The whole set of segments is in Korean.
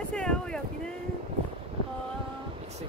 안녕하세요. 여기는 어, Exit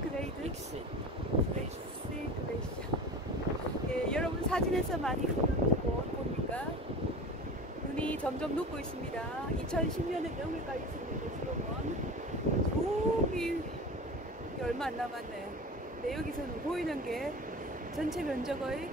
Glacier Exit Glacier. 예, 여러분 사진에서 많이 보는 곳 보니까 눈이 점점 녹고 있습니다. 2010년에 명일까지 있었는 곳으로는 저기 얼마 안 남았네요. 근데 여기서는 보이는 게 전체 면적의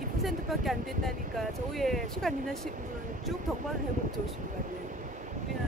2%밖에 안 된다니까 저 위에 시간 있는 분은 쭉 등반을 해보면 좋으실 것 같네요.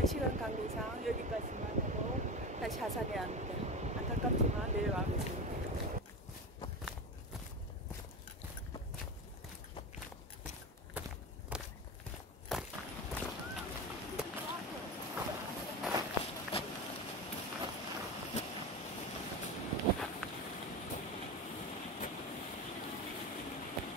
우리는 시간 관계상 여기까지만 하고 다시 하산해야 합니다. 안타깝지만 내려가겠습니다.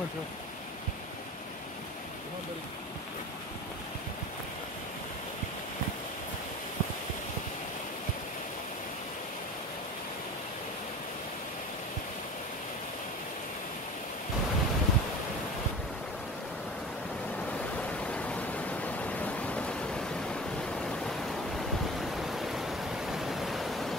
그만 줘.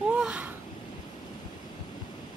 우와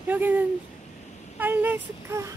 여기는 알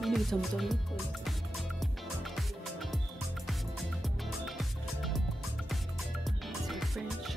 눈이 점점 높고 있어. French.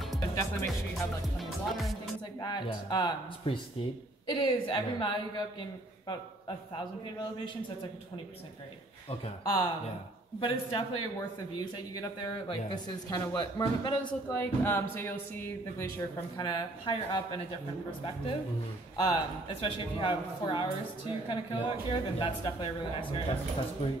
But definitely make sure you have like plenty of water and things like that. Yeah. Um, It's pretty steep. it is every Yeah. mile you go up gain about a thousand feet of elevation, so it's like a twenty percent grade. Okay. Um, Yeah. But it's definitely worth the views that you get up there. Like Yeah. this is kind of what Marmot Meadows look like. Um, so you'll see the glacier from kind of higher up in a different perspective. Mm-hmm. Um, especially if you have four hours to kind of kill out here, then that's definitely a really nice area. That's, that's pretty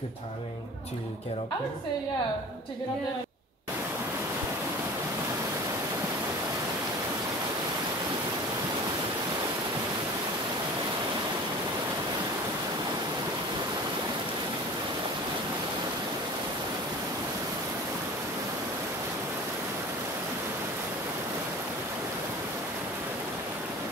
good timing to get up I there. would say yeah to get up there.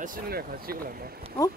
아저씨들이랑 같이 찍을란다. 어?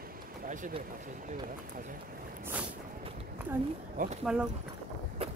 아저씨들이랑 같이 찍을래? 같이. 아니 어? 말라고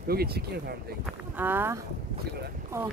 여기 치킨 사는데 아 찍을래? 어.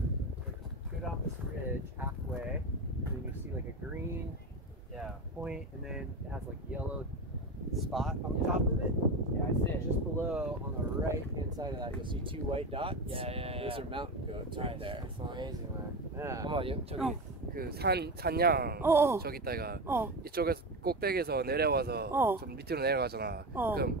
You'll see two white dots. Yeah, yeah, Those yeah. are mountain goats right there. That's amazing, man. Yeah. 엄마 여- 저기 어. 그 산 산양 어, 어. 저기 있다가 어. 이쪽에서 꼭대기에서 내려와서 어. 좀 밑으로 내려가잖아. 어. 그럼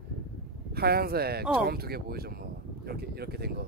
하얀색 어. 점 두 개 보이죠, 뭐 이렇게 이렇게 된 거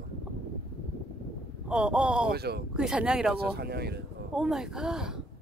어, 어, 어. 보이죠? 그게 산양이라고. 저 산양이래. 어. Oh my God.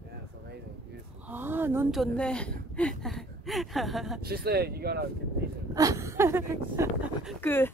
Yeah, it's amazing. Beautiful. 아, 눈 좋네. She said you gotta get decent. 그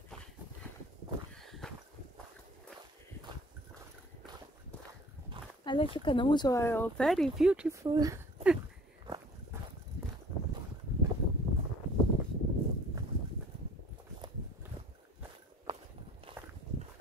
알래스카 너무 좋아요. Very beautiful.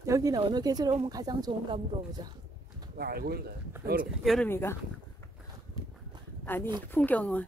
여기는 어느 계절 오면 가장 좋은가 물어보자. 나 알고 있는데. 여름, 여름이가. 아니 풍경은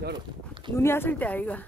여름. 눈이 왔을 때 아이가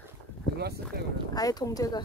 눈 왔을 때는 아예 통제가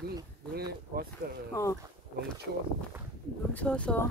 눈 눈이 왔을 때는 어 너무 추워서. 눈 추워서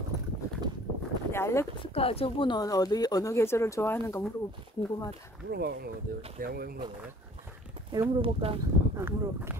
아니, 알래스카 저분은 어느 어느 계절을 좋아하는가 물어 궁금하다. 물어봐면 뭐 내가 물어봐요? 내가 물어볼까? 아 물어볼게.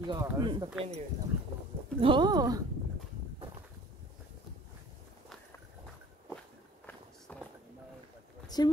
이거 알래스카 팬이에요. 어.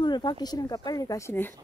질문을 받기 싫으니까 빨리 가시네.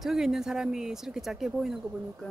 저기 있는 사람이 저렇게 작게 보이는 거 보니까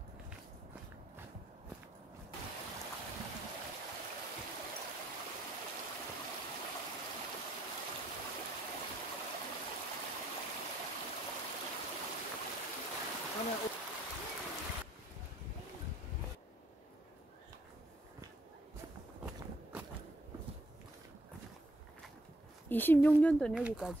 (26년도) 여기까지.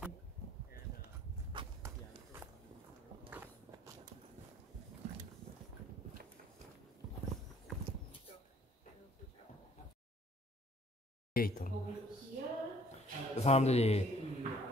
그 사람들이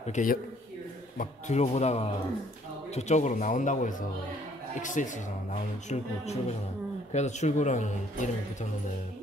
이렇게 여- 막 둘러보다가 저쪽으로 나온다고 해서 익스이잖아 나오는 출구 출구잖아 그래서 출구라는 이름이 붙었는데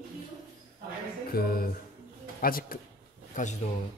그 아직까지도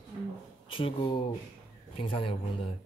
출구 빙산이라고 부르는데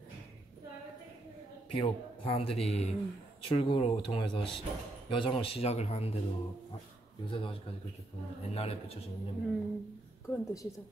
비록 사람들이 출구로 통해서 시- 여정을 시작을 하는데도 아, 요새도 아직까지 그렇게 부르는 옛날에 붙여진 이름이 음, 그런 뜻이죠.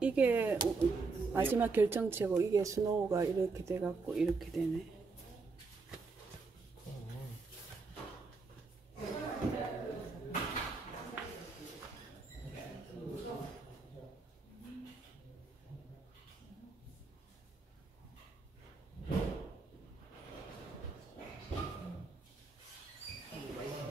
이게 마지막 결정체고 이게 스노우가 이렇게 돼갖고 이렇게 되네.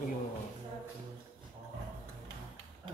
여기 뭐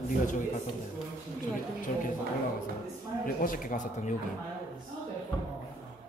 우리가 저기 갔었는데 저기, 저렇게 해서 올라가서 우리 어저께 갔었던 여기.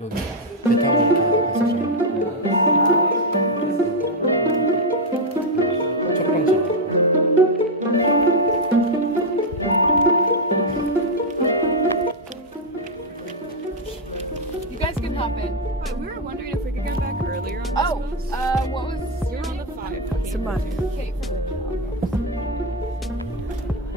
여기. 배 타고 이렇게 갔었잖아 첫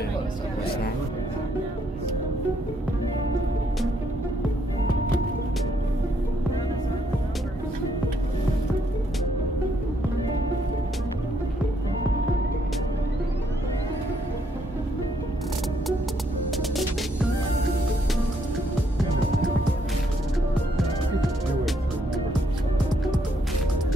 对